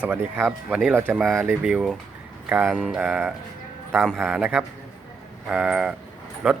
สวัสดีครับ วันนี้เราจะมารีวิวการตามหานะครับรถ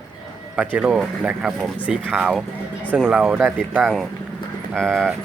ปาเจโร่นะครับผมสีขาว ซึ่งเราได้ติดตั้ง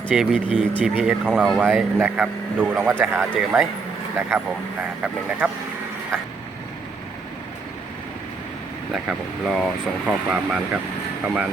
JVT GPS ของเราไว้นะครับ ดูลองว่าจะหาเจอไหมนะครับผมแป๊บหนึ่งนะครับนะครับผมรอส่งข้อความมานครับประมาณ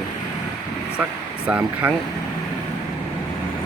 สักสามครั้ง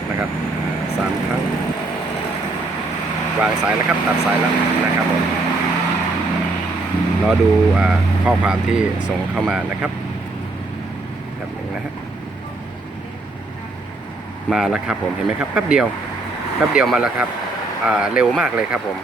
นะครับอ่าสามครั้ง วางสายแล้วครับ ตัดสายแล้วนะครับผมรอดูอข้อความที่ส่งเข้ามานะครับแป๊บหนึงนะฮะมาแล้วครับผมเห็นไหมครับแป๊บเดียวแป๊บเดียวมาแล้วครับอ่าเร็วมากเลยครับผม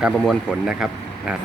การประมวลผลนะครับอ่า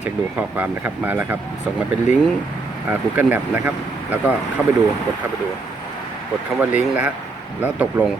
เช็คดูข้อความนะครับมาแล้วครับ ส่งมาเป็นลิงก์อ่า Google Map นะครับ แล้วก็เข้าไปดูกดเข้าไปดู กดคำว่าลิงก์นะฮะ แล้วตกลง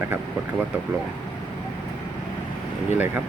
นะครับ กดคำว่าตกลง อย่างนี้เลยครับ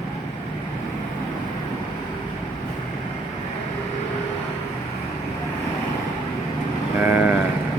า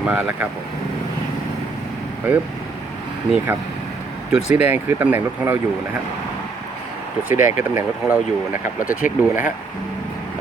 มาแล้วครับผมปึ๊บนี่ครับ จุดสีแดงคือตำแหน่งรถของเราอยู่นะฮะจุดสีแดงคือตำแหน่งรถของเราอยู่นะครับ เราจะเช็คดูนะฮะเ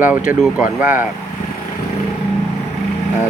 เราจะดูก่อนว่า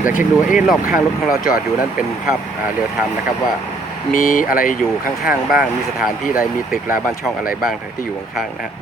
จะเช็คดูเอ๊ะรอบข้างรถของเราจอดอยู่นั้นเป็นภาพเรียลไทม์นะครับว่ามีอะไรอยู่ข้างๆบ้าง มีสถานที่ใดมีตึกราบ้านช่องอะไรบ้างที่อยู่ข้างๆนะฮะ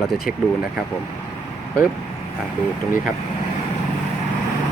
เราจะเช็คดูนะครับผมปึ๊บดูตรงนี้ครับ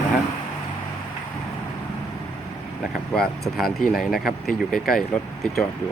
นะฮะนะครับว่าสถานที่ไหนนะครับที่อยู่ใกล้ๆรถที่จอดอยู่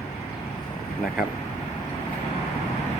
นะครับ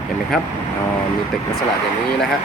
เห็นไหมครับอ๋อมีตึกลักษณะอย่างนี้นะฮะ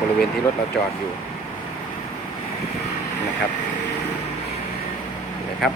บริเวณที่รถเราจอดอยู่ นะครับนะครับ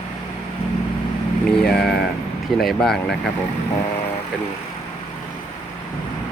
มีอ่าที่ไหนบ้างนะครับผมอ๋อเป็น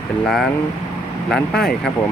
เป็นร้านร้านป้ายครับผม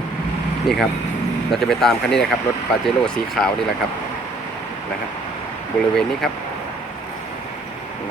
นี่ครับ เราจะไปตามคันนี้นะครับรถปาเจโร่สีขาวนี่แหละครับนะครับบริเวณนี้ครับ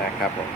นะครับผม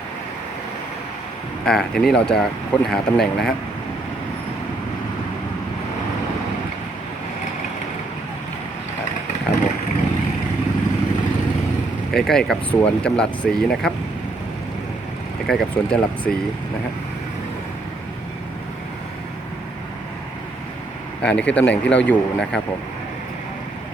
อ่าทีนี้เราจะค้นหาตำแหน่งนะฮะ ครับผม ใกล้ๆกับสวนจำหลัดสีนะครับ ใกล้ๆกับสวนจำหลัดสีนะฮะอ่านี่คือตำแหน่งที่เราอยู่นะครับผม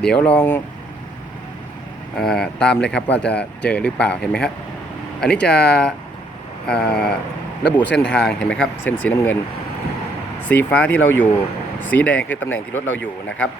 เดี๋ยวลองอาตามเลยครับว่าจะเจอหรือเปล่าเห็นไหมครับอันนี้จะอ่าระบุเส้นทางเห็นไหมครับ เส้นสีน้ำเงิน สีฟ้าที่เราอยู่ สีแดงคือตำแหน่งที่รถเราอยู่นะครับ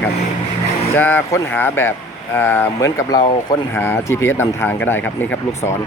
นะครับ จะค้นหาแบบเหมือนกับเราค้นหา GPS นำทางก็ได้ครับนี่ครับลูกศร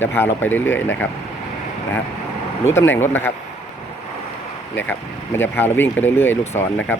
จะพาเราไปเรื่อยๆนะครับนะฮะรู้ตำแหน่งรถนะครับเนี่ยครับมันจะพาเราวิ่งไปเรื่อยๆ ลูกศรนะครับ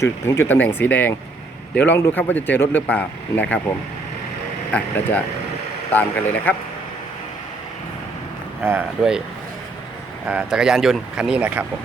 จุดถึงจุดตำแหน่งสีแดง เดี๋ยวลองดูครับว่าจะเจอรถหรือเปล่านะครับผมอะเราจะตามกันเลยนะครับอ่าด้วยอ่าจักรยานยนต์คันนี้นะครับผม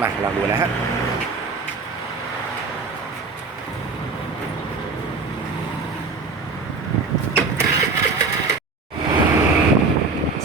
มาเราดูนะฮะ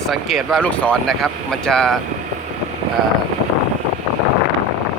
สังเกตว่าลูกศรนะครับ มันจะอ่า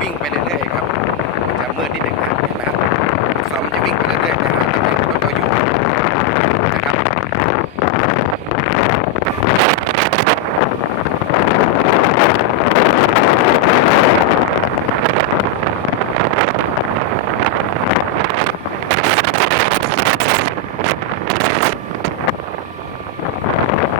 วิ่งไปเรื่อยๆครับมันจะมืดนิดหนึ่งนะเห็นไหมครับลูกศรมันจะวิ่งไปเรื่อยๆไปหาตำแหน่งที่รถเราอยู่นะครับ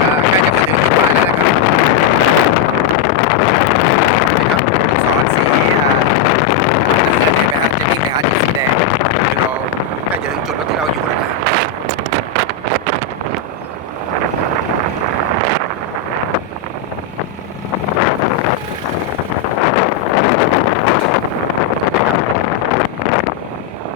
อ่าใกล้จะมาถึงจุดหมายแล้วนะครับนี่ครับลูกศรสีอ่าน้ำเงินเห็นไหมฮะจะวิ่งไปหาจุดสีแดงคือเราใกล้จะถึงจุดรถที่เราอยู่แล้วนะ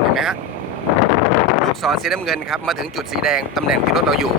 เห็นไหมฮะ ลูกศร สีน้ำเงินครับมาถึงจุดสีแดงตำแหน่งที่รถเราอยู่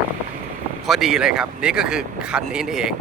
พอดีเลยครับ นี่ก็คือคันนี้นี่เอง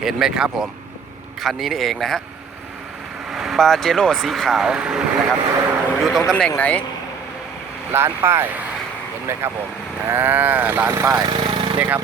เห็นไหมครับผม คันนี้นี่เองนะฮะปาเจโร่สีขาวนะครับ อยู่ตรงตำแหน่งไหน ร้านป้าย เห็นไหมครับผมอ่าร้านป้ายนี่ครับ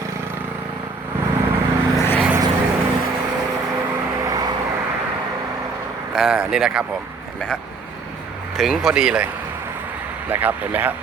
อ่านี่นะครับผมเห็นไหมฮะถึงพอดีเลยนะครับเห็นไหมฮะ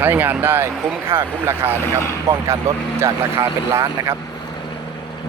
ช้งานได้คุ้มค่าคุ้มราคานะครับ ป้องกันรถจากราคาเป็นล้านนะครับ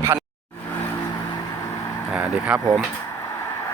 พันอ่าดีครับผม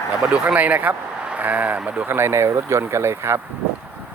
เรามาดูข้างในนะครับอ่ามาดูข้างในในรถยนต์กันเลยครับ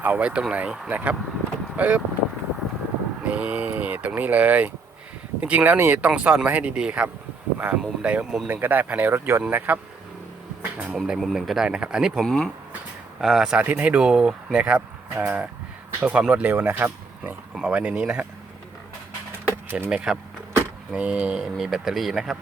เอาไว้ตรงไหนนะครับปึ๊บนี่ตรงนี้เลย จริงๆแล้วนี่ต้องซ่อนไว้ให้ดีๆครับมุมใดมุมหนึ่งก็ได้ภายในรถยนต์นะครับมุมใดมุมหนึ่งก็ได้นะครับ อันนี้ผมาสาธิตให้ดูนะครับอ่า เพื่อความรวดเร็วนะครับนี่ผมเอาไว้ในนี้นะฮะเห็นไหมครับ นี่มีแบตเตอรี่นะครับ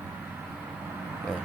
นี่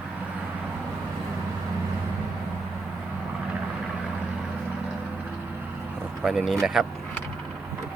ไว้ในนี้นะครับ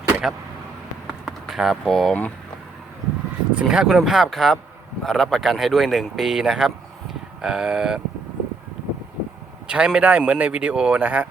เห็นไหมครับครับผม สินค้าคุณภาพครับ รับประกันให้ด้วย 1 ปีนะครับใช้ไม่ได้เหมือนในวิดีโอนะฮะ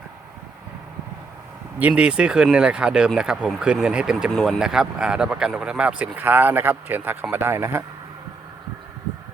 ยินดีซื้อคืนในราคาเดิมนะครับผมคืนเงินให้เต็มจำนวนนะครับอ่ารับประกันคุณภาพสินค้านะครับเชิญทักเข้ามาได้นะฮะ